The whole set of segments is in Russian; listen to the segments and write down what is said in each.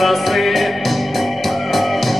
грозы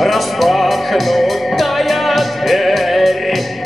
Распахнутая дверь.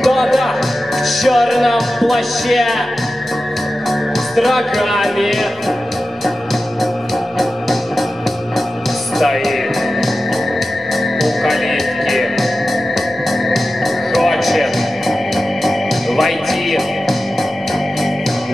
Кто-то в черном плаще С рогами Стоит у калитки. Хочет войти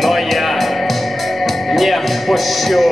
Но я не впущу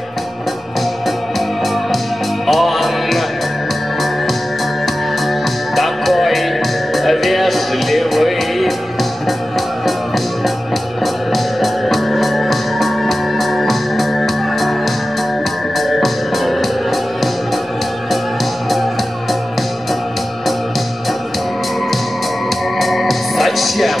Зачем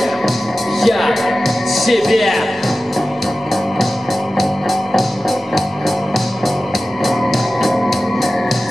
я тебе?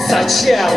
Зачем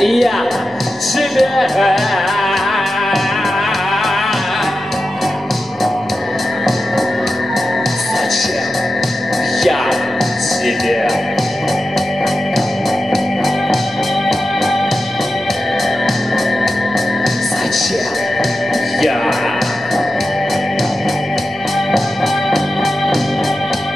я тебе? Зачем я?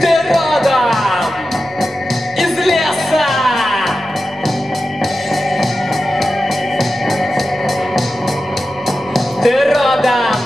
Ты родом из леса! Ты родом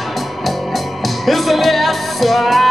из леса!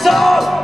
soul.